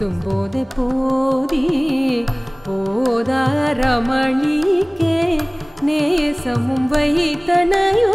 பேசும் போது போதி போதாரமணிக்கே நேசமும் வைத்தனையோ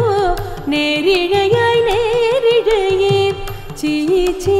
நேரிழையாய் நேரிழையே. சீச்சி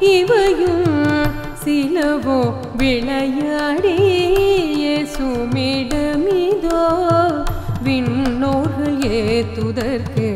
இவையும் சிலவோ விளையாடி. சுமிடமிதோ விண்ணோர்கள் ஏத்துதற்கு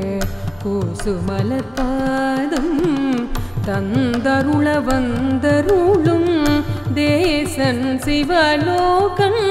கூசுமலர் பாதம். தந்தருள வந்தருளும் தேசன் சிவலோகன்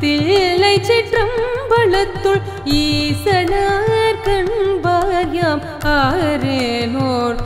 தில்லை சிற்றம்பளத்துள் ஈசனார் கண்பாயாம் ஆரேனோர்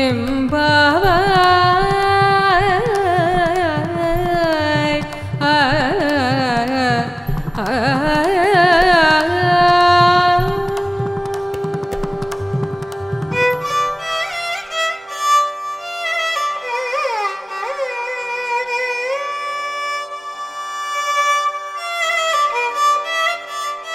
எம்பாவாய்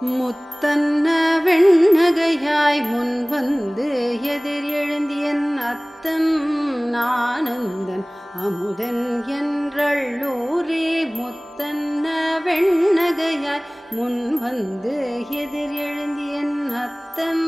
முத்தன்ன வெண்ணகையாய் முன் வந்து எதிர் எழுந்தியன் அத்தன் ஆனந்தன் அமுதன் என்றள்ளூரே முத்தன்ன வெண்ணகையாய் முன் வந்து எதிர் எழுந்தியன் அத்தன்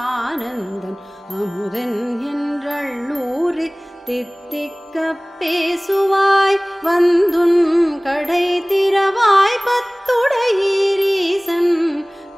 ஆனந்தன் அமுதன் என்றள்ளூரே தித்திக்க பேசுவாய் வந்துன் கடை திறவாய்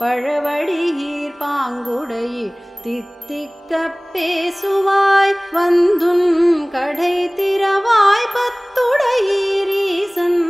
பழவடியீர் பாங்குடையீர் தித்திக்க பேசுவாய் வந்தும் கடை திறவாய் பத்துடையீரீசன்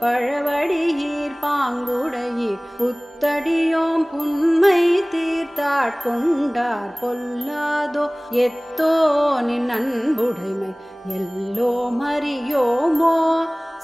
பழவடியீர் பாங்குடையீர் புத்தடியோம் புன்மை தீர்த்தாட்கொண்டார் பொல்லாதோ எத்தோ நின் அன்புடைமை எல்லோ மறியோமோ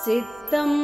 சித்தம்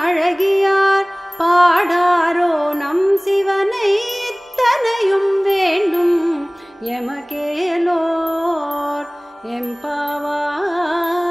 அழகியார் பாடாரோ நம் சிவனை இத்தனையும் வேண்டும். எமகேலோர் எம்பாவாய்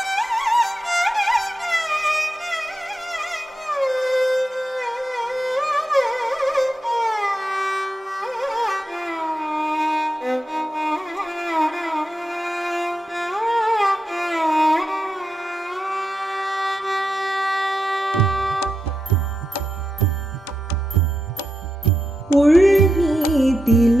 உள்நீதில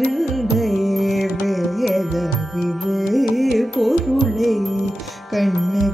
மருந்தை வேத பொருளை கண்ணக்கினியானே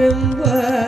Brahma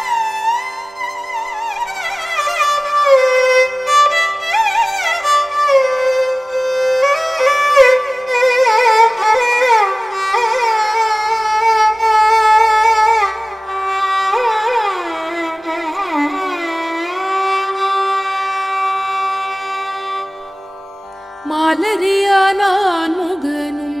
ரொம்ப மாலரியானான் முகனும்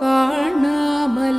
காணாமலையினை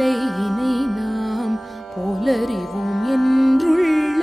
நாம் போலறிவோம் என்றுள்ள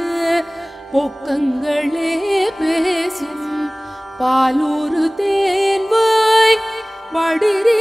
பொக்கங்களே பேசும் பாலூறு தேன்வாய் வடிரே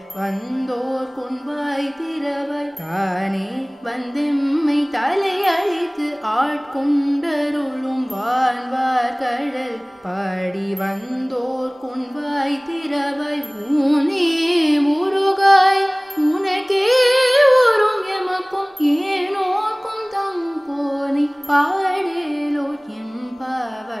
பாடலோ என்பவை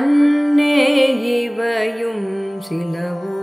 அன்னே இவையும் சிலவோ?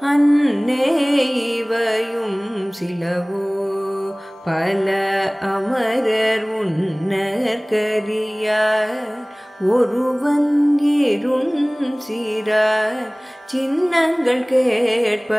அன்னே இவையும் சிலவோ? பல அமரர் உன்னர் கரியார் ஒருவன் சீரார் சின்னங்கள் கேட்ப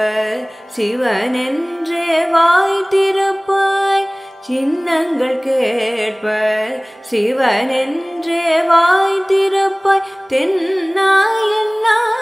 சிவனென்றே வாய் திறப்பாய். சின்னங்கள் கேட்பாய் சிவனென்றே வாய் திறப்பாய். தென்னாயெல்லாம்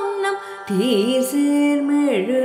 உன்னம் தீசீர் மெழுகோப்பாய்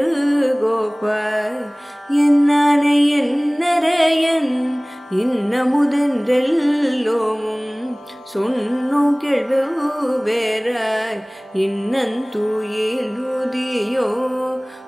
என்னாலே என்னரையன் இன்னமுதென்றெல்லோமும் சொன்னோ கேள்வு வேறாய். இன்னன் தூயிலுதியோ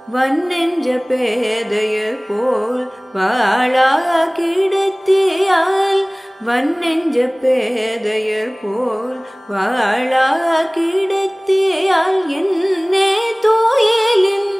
வன்னெஞ்ச பேதைய போல் வாழா கிடத்தியால் வன்னெஞ்ச பேதையர் போல் வாழா கிடத்தியால் என்னே தோயலின்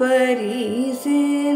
பரிசிலோரம்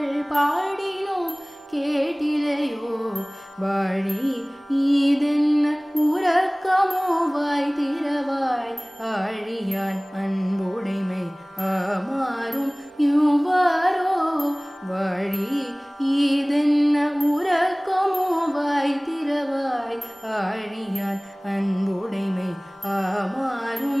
அடியார் அன்புடைமை ஆமாலும்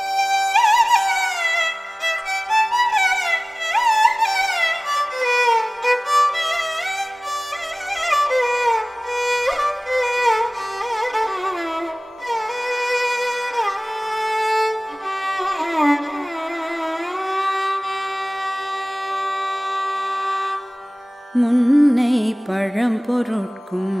பழம்பொருட்கும்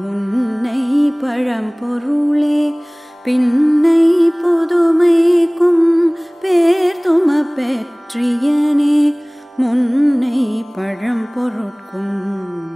முன்னை பழம்பொருளே பின்னை புதுமைக்கும் பேர்தும பெற்றியனே முன்னை பழம்பொருட்கும்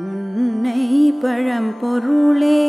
முன்னை பழம்பொருளே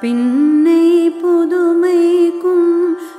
பின்னை புதுமைக்கும்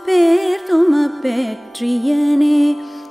பேர்தும பெற்றியனே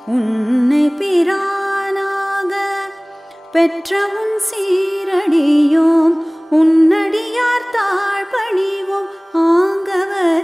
உன்னை பிரானாக பெற்ற உன் சீரடியோம் உன்னடியார் தாழ் பணிவோம்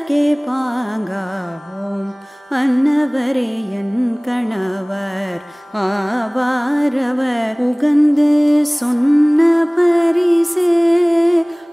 கேப்பாங்காவோம் பாங்காவோம் அன்னவரே என் கணவர் ஆவாரவர் உகந்து சொன்ன பரிசே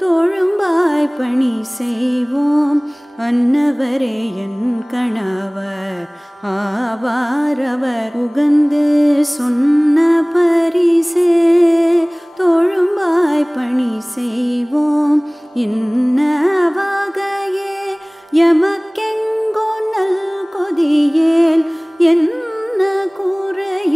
தொழும்பாய் பணி செய்வோம். அன்னவரே என் கணவர் ஆவாரவர் உகந்து சொன்ன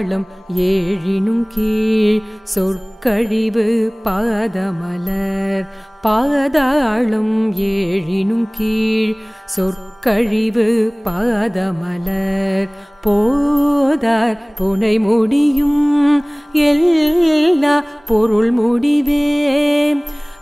பாதாளம் ஏழினும் கீழ் சொற்கழிவு பாதமலர். பாதாளம் ஏழினும் கீழ் சொற்கழிவு பாதமலர். போதார் புனை முடியும் எல்லா பொருள் முடிவே.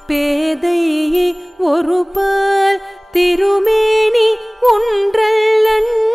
பேதையை ஒரு பால் திருமேனி ஒன்றல்லன்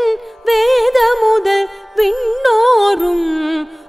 வேத முதல் விண்ணோரும்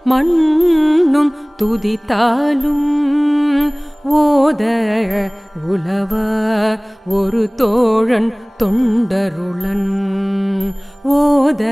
மண்ணும் துதித்தாலும் ஓத உலவ ஒரு தோழன் தொண்டருளன். ஓத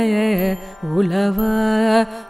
உலவ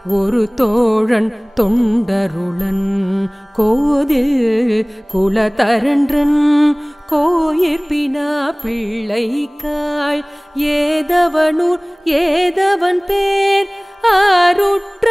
ஒரு தோழன் தொண்டருளன். கோதில் குலதரன்றன் கோயிற்பினா பிள்ளைக்காள் ஏதவனூர் ஏதவன் பேர் ஆருற்ற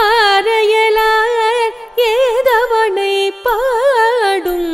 அறையலார் ஏதவனை பாடும்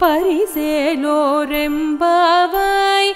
பரிசேலோரெம்பாவாய்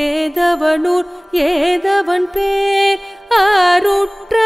ஏதவனூர் ஏதவன் பேர் ஆருற்ற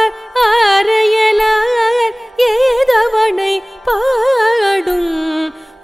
அறையலார் ஏதவனை பாடும்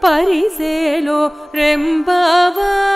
பரிசேலோ ரெம்பாவாய்